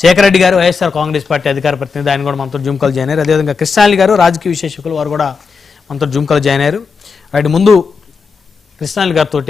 శేఖర్ రెడ్డి గారు వైఎస్ఆర్ కాంగ్రెస్ పార్టీ అధికార ప్రతినిధి ఆయన కూడా మనతో జూమ్ కాల్ జాయిన్ అయ్యారు. అదేవిధంగా కృష్ణాలి గారు రాజకీయ విశేషకులు వారు కూడా మనతో జూమ్ కాల్ జాయిన్ అయ్యారు. రైట్ ముందు కృష్ణాలి గారితో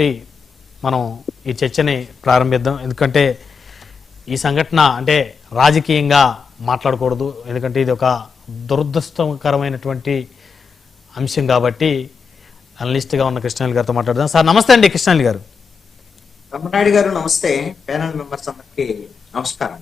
మనం ఈ చర్చని ప్రారంభిద్దాం. ఎందుకంటే ఈ సంఘటన అంటే రాజకీయంగా మాట్లాడకూడదు. ఎందుకంటే ఇది ఒక దురదృష్టకరమైనటువంటి అంశం కాబట్టి అనలిస్ట్గా ఉన్న కృష్ణాలి గారితో మాట్లాడదాం. సార్ నమస్తే అండి కృష్ణాలి గారు. రమణాయుడు గారు నమస్తే. ప్యానల్ మెంబర్స్ అందరికీ నమస్కారం.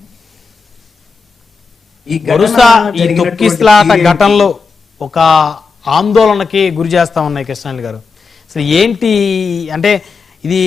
వరుస ఈ తొక్కిస్లాట ఘటనలో ఒక ఆందోళనకి గురి చేస్తా ఉన్నాయి కృష్ణాలి గారు. అసలు ఏంటి అంటే ఇది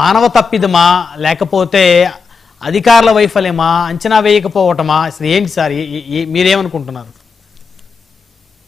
మానవ తప్పిదమా? లేకపోతే అధికారుల వైఫల్యమా? అంచనా వేయకపోవటమా? అసలు ఏంటి సార్? మీరేమనుకుంటున్నారు?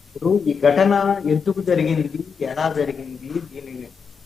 ఇప్పుడు ఈ ఘటన ఎందుకు జరిగింది? ఎలా జరిగింది? దీని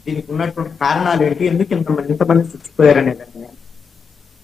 దీనికి ఉన్నటువంటి కారణాలు ఏంటి? ఎందుకు ఇంతమంది ఇంతమంది చచ్చిపోయారనే దాని మీద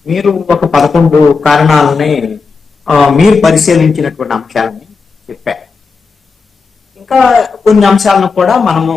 మీరు ఒక పదకొండు కారణాలని మీరు పరిశీలించినటువంటి అంశాలని చెప్పారు ఇంకా కొన్ని అంశాలను కూడా మనము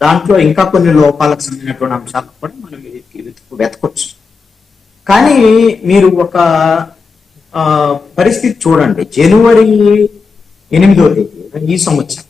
దాంట్లో ఇంకా కొన్ని లోపాలకు చెందినటువంటి అంశాలను కూడా మనం వెతుకు వెతకొచ్చు. కానీ మీరు ఒక ఆ, పరిస్థితి చూడండి. జనవరి ఎనిమిదో తేదీ ఈ సంవత్సరం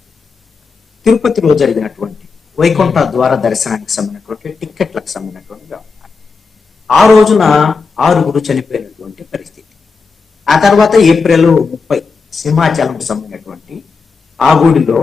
తిరుపతిలో జరిగినటువంటి వైకుంఠ ద్వార దర్శనానికి సంబంధించినటువంటి టిక్కెట్లకు సంబంధించినటువంటి వ్యవహారం. ఆ రోజున ఆరుగురు చనిపోయినటువంటి పరిస్థితి. ఆ తర్వాత ఏప్రిల్ ముప్పై సింహాచలం సంబంధించినటువంటి ఆ గుడిలో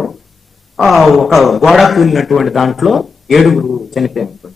ఆ, ఒక గోడ కూలినటువంటి దాంట్లో ఏడుగురు చనిపోయినటువంటి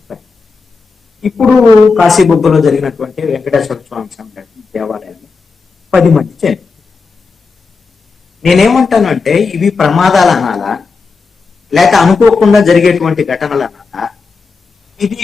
ఇప్పుడు కాశీబొబ్బలో జరిగినటువంటి వెంకటేశ్వర స్వామి సంబంధించిన దేవాలయంలో పది మంది చనిపోయారు. నేనేమంటానంటే ఇవి ప్రమాదాలు అనాలా? లేక అనుకోకుండా జరిగేటువంటి ఘటనలు అనాలా? ఇది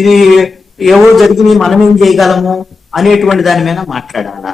ఇది ఏవో జరిగినాయి మనం ఏం చేయగలము అనేటువంటి దాని మీద మాట్లాడాలా?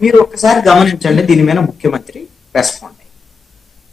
మీరు ఒకసారి గమనించండి దీని మీద ముఖ్యమంత్రి రెస్పాండ్ అయ్యి.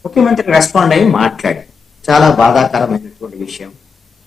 ముఖ్యమంత్రి రెస్పాండ్ అయ్యి మాట్లాడి. చాలా బాధాకరమైనటువంటి విషయం.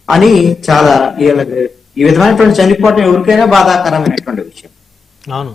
అని చాలా ఈ విధమైనటువంటి చనిపోవటం ఎవరికైనా బాధాకరమైనటువంటి విషయం.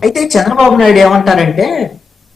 అయితే చంద్రబాబు నాయుడు ఏమంటారంటే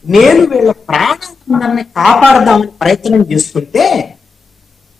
నేను వీళ్ళ ప్రాణాలందరినీ కాపాడదామని ప్రయత్నం చేస్తుంటే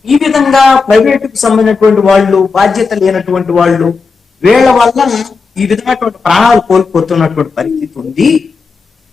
ఈ విధంగా ప్రైవేటుకు సంబంధించినటువంటి వాళ్ళు బాధ్యత లేనటువంటి వాళ్ళు వీళ్ళ వల్ల ఈ విధమైనటువంటి ప్రాణాలు కోల్పోతున్నటువంటి పరిస్థితి ఉంది.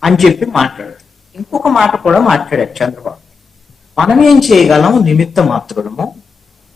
అని చెప్పి మాట్లాడారు ఇంకొక మాట కూడా మాట్లాడారు చంద్రబాబు. మనం ఏం చేయగలం? నిమిత్త మాత్రులము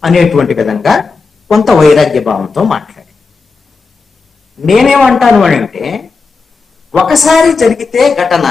అనేటువంటి విధంగా కొంత వైరాగ్య భావంతో మాట్లాడారు నేనేమంటాను అని అంటే ఒకసారి జరిగితే ఘటన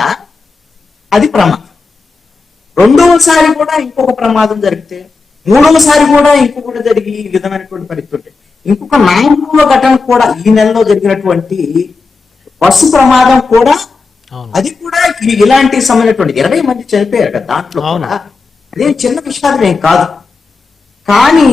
అది ప్రమాదం. రెండవసారి కూడా ఇంకొక ప్రమాదం జరిగితే మూడవసారి కూడా ఇంకొకటి జరిగి ఈ విధమైనటువంటి పరిస్థితి ఉంటే ఇంకొక నాలుగవ ఘటన కూడా ఈ నెలలో జరిగినటువంటి బస్సు ప్రమాదం కూడా అది కూడా ఇలాంటి సంబంధించినటువంటి ఇరవై మంది చనిపోయారు కదా దాంట్లో అదేం చిన్న విషాదం ఏం కాదు. కానీ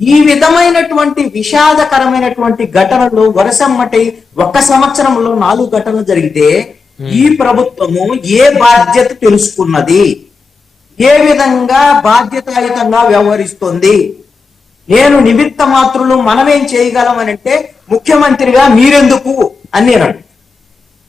ఈ విధమైనటువంటి విషాదకరమైనటువంటి ఘటనలు వరుసమ్మటి ఒక్క సంవత్సరంలో నాలుగు ఘటనలు జరిగితే ఈ ప్రభుత్వము ఏ బాధ్యత తెలుసుకున్నది? ఏ విధంగా బాధ్యతాయుతంగా వ్యవహరిస్తుంది? నేను నిమిత్త మాత్రులు మనమేం చేయగలం అని అంటే ముఖ్యమంత్రిగా మీరెందుకు? అని నేను.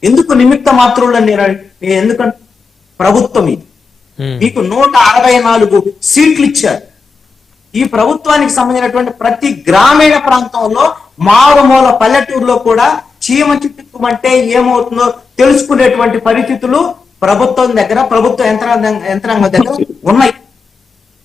ఎందుకు నిమిత్త మాత్రులు అని నేను ఎందుకంటే ప్రభుత్వం ఇది. మీకు నూట అరవై నాలుగు సీట్లు ఇచ్చారు. ఈ ప్రభుత్వానికి సంబంధించినటువంటి ప్రతి గ్రామీణ ప్రాంతంలో మారుమూల పల్లెటూరులో కూడా చీమ చుట్టుకుమంటే ఏమవుతుందో తెలుసుకునేటువంటి పరిస్థితులు ప్రభుత్వం దగ్గర ప్రభుత్వ యంత్రాంగం యంత్రాంగం దగ్గర ఉన్నాయి.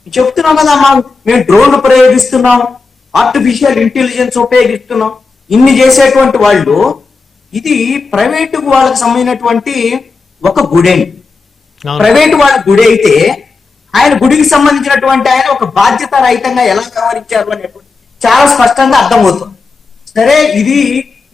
చెప్తున్నాం కదా మా మేము డ్రోన్లు ప్రయోగిస్తున్నాం ఆర్టిఫిషియల్ ఇంటెలిజెన్స్ ఉపయోగిస్తున్నాం. ఇన్ని చేసేటువంటి వాళ్ళు ఇది ప్రైవేటు వాళ్ళకి సంబంధించినటువంటి ఒక గుడేండి ప్రైవేట్ వాళ్ళ గుడి అయితే ఆయన గుడికి సంబంధించినటువంటి ఆయన ఒక బాధ్యత రహితంగా ఎలా వ్యవహరించారు అనేటువంటి చాలా స్పష్టంగా అర్థమవుతుంది. సరే ఇది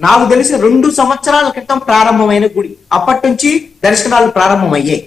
నాకు తెలిసి రెండు సంవత్సరాల క్రితం ప్రారంభమైన గుడి. అప్పటి నుంచి దర్శనాలు ప్రారంభమయ్యాయి.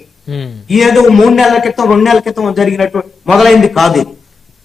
ఏదో మూడు నెలల క్రితం రెండు నెలల క్రితం జరిగినట్టు మొదలైంది కాదు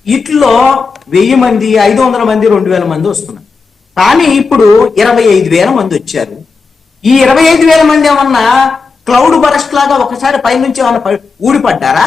ఇట్లో వెయ్యి మంది ఐదు వందల మంది రెండు వేల మంది వస్తున్నారు. కానీ ఇప్పుడు ఇరవై ఐదు వేల మంది వచ్చారు. ఈ ఇరవై ఐదు వేల మంది ఏమన్నా క్లౌడ్ బరస్ట్ లాగా ఒకసారి పైనుంచి ఏమన్నా ఊడిపడ్డారా?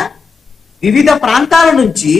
వివిధ ప్రాంతాల నుంచి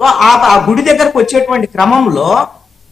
ఆ ఆ గుడి దగ్గరకు వచ్చేటువంటి క్రమంలో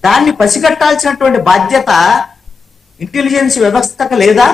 దాన్ని పసిగట్టాల్సినటువంటి బాధ్యత ఇంటెలిజెన్స్ వ్యవస్థకు లేదా?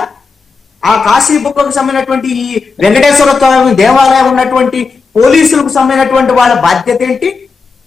ఆ కాశీ బుక్కకు సంబంధించినటువంటి ఈ వెంకటేశ్వర స్వామి దేవాలయం ఉన్నటువంటి పోలీసులకు సంబంధించినటువంటి వాళ్ళ బాధ్యత ఏంటి?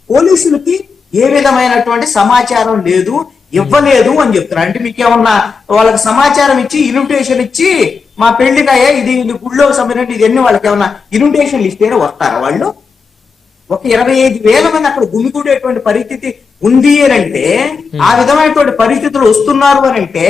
పోలీసులకి ఏ విధమైనటువంటి సమాచారం లేదు. ఇవ్వలేదు అని చెప్తున్నారు. అంటే మీకు ఏమన్నా వాళ్ళకి సమాచారం ఇచ్చి ఇన్విటేషన్ ఇచ్చి మా పెళ్ళికాయ ఇది గుళ్ళోకి సంబంధించి ఇది ఎన్ని వాళ్ళకి ఏమన్నా ఇన్విటేషన్ ఇస్తేనే వస్తారా వాళ్ళు? ఒక ఇరవై ఐదు వేల మంది అక్కడ గుమికూడేటువంటి పరిస్థితి ఉంది అని అంటే ఆ విధమైనటువంటి పరిస్థితులు వస్తున్నారు అని అంటే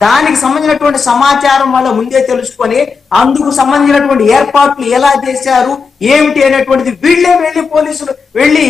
దానికి సంబంధించినటువంటి సమాచారం వాళ్ళ ముందే తెలుసుకొని అందుకు సంబంధించినటువంటి ఏర్పాట్లు ఎలా చేశారు ఏమిటి అనేటువంటిది వీళ్ళే వెళ్ళి పోలీసులు వెళ్ళి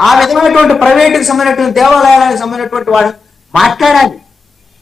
ఆ విధమైనటువంటి ప్రైవేటుకి సంబంధించినటువంటి దేవాలయాలకు సంబంధించినటువంటి వాళ్ళు మాట్లాడాలి.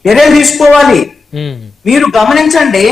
చర్యలు తీసుకోవాలి. మీరు గమనించండి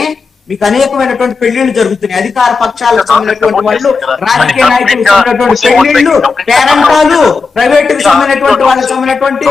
మీకు అనేకమైనటువంటి పెళ్ళిళ్ళు జరుగుతున్నాయి. అధికార పక్షాలకు సంబంధించినటువంటి వాళ్ళు రాజకీయ నాయకులకు సంబంధించినటువంటి పెళ్ళిళ్ళు పేరంటాలు ప్రైవేట్కి సంబంధించినటువంటి వాళ్ళకి సంబంధించినటువంటి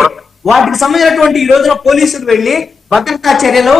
వాటికి సంబంధించినటువంటి ఈ రోజున పోలీసులు వెళ్ళి భద్రతా చర్యలు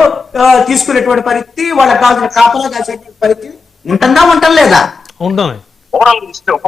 తీసుకునేటువంటి పరిస్థితి వాళ్ళకి కావాల్సిన కాపలా కాసేటువంటి పరిస్థితి ఉంటుందా ఉంటలేదా? ఉంటుంది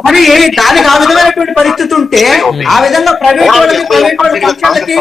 మరి దానికి ఆ విధమైనటువంటి పరిస్థితి ఉంటే ఆ విధంగా ప్రైవేట్ వాళ్ళకి.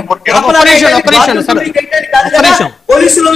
పోలీసులు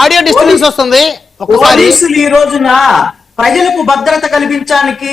ఆడియో డిస్టర్బెన్స్ వస్తుంది. ఒకసారి పోలీసులు ఈ రోజున ప్రజలకు భద్రత కల్పించడానికి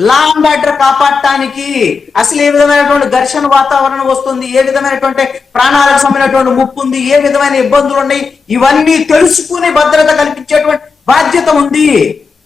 లా అండ్ ఆర్డర్ కాపాడటానికి అసలు ఏ విధమైనటువంటి ఘర్షణ వాతావరణం వస్తుంది ఏ విధమైనటువంటి ప్రాణాలకు సంబంధించినటువంటి ముప్పు ఉంది ఏ విధమైన ఇబ్బందులు ఉన్నాయి ఇవన్నీ తెలుసుకుని భద్రత కల్పించేటువంటి బాధ్యత ఉంది.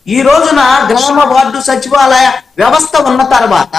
ఈ రోజున గ్రామ వార్డు సచివాలయ వ్యవస్థ ఉన్న తర్వాత.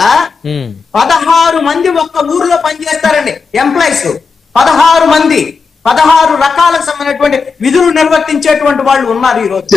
పదహారు మంది ఒక్క ఊర్లో పనిచేస్తారండి ఎంప్లాయీస్. పదహారు మంది పదహారు రకాలకు సంబంధించినటువంటి విధులు నిర్వర్తించేటువంటి వాళ్ళు ఉన్నారు ఈ రోజు.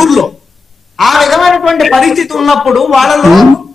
ఊర్లో. ఆ విధమైనటువంటి పరిస్థితి ఉన్నప్పుడు వాళ్ళలో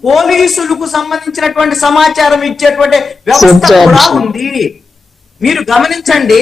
పోలీసులకు సంబంధించినటువంటి సమాచారం ఇచ్చేటువంటి వ్యవస్థ కూడా ఉంది. మీరు గమనించండి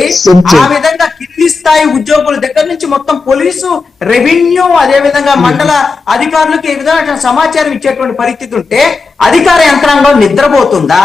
ఆ విధంగా కింది స్థాయి ఉద్యోగుల దగ్గర నుంచి మొత్తం పోలీసు రెవెన్యూ అదే విధంగా మండల అధికారులకు ఏ విధమైన సమాచారం ఇచ్చేటువంటి పరిస్థితి ఉంటే అధికార యంత్రాంగం నిద్రపోతుందా?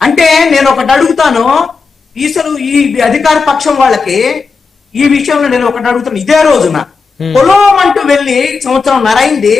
అంటే నేను ఒకటి అడుగుతాను ఈసలు ఈ అధికార పక్షం వాళ్ళకి ఈ విషయంలో నేను ఒకటి అడుగుతాను ఇదే రోజున. పొలం అంటూ వెళ్ళి సంవత్సరం నరైంది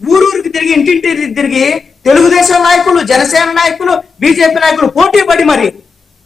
ఊరూరికి తిరిగి ఇంటింటి తిరిగి తెలుగుదేశం నాయకులు జనసేన నాయకులు బీజేపీ నాయకులు పోటీ పడి మరి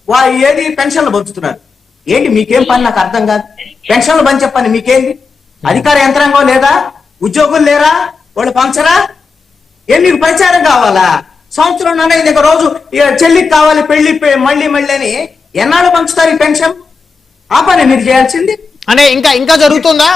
వా ఏది పెన్షన్లు పంచుతున్నారు? ఏంటి మీకేం పని నాకు అర్థం కాదు? పెన్షన్లు పంచే పని మీకేంది అధికార యంత్రాంగం లేదా? ఉద్యోగులు లేరా? వాళ్ళు పంచరా? ఏం మీకు ప్రచారం కావాలా? సంవత్సరం నన్నైంది ఒక రోజు చెల్లికి కావాలి పెళ్ళి మళ్ళీ మళ్ళీ అని ఎన్నాళ్ళు పంచుతారు ఈ పెన్షన్? ఆ పని మీరు చేయాల్సింది. అంటే ఇంకా ఇంకా జరుగుతుందా?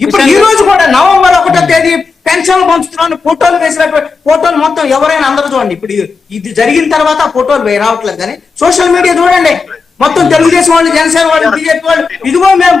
ఇప్పుడు ఈ రోజు కూడా నవంబర్ ఒకటో తేదీ పెన్షన్లు పంచుతున్నాను ఫోటోలు వేసినటువంటి ఫోటోలు మొత్తం ఎవరైనా అందరూ చూడండి. ఇప్పుడు ఇది- జరిగిన తర్వాత ఫోటోలు రావట్లేదు కానీ సోషల్ మీడియా చూడండి. మొత్తం తెలుగుదేశం వాళ్ళు జనసేన వాళ్ళు బీజేపీ వాళ్ళు ఇదిగో మేము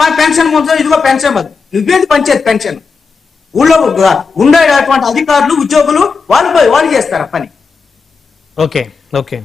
మా పెన్షన్ పంచుతాం ఇదిగో పెన్షన్ పంచు నువ్వేంది పంచేది పెన్షన్? ఊళ్ళో ఉండేటటువంటి అధికారులు ఉద్యోగులు వాళ్ళు పోయి- వాళ్ళు చేస్తారు పని. Okay okay.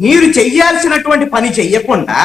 మీరు చెయ్యాల్సినటువంటి పని చెయ్యకుండా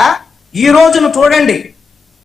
ఈ రోజున చూడండి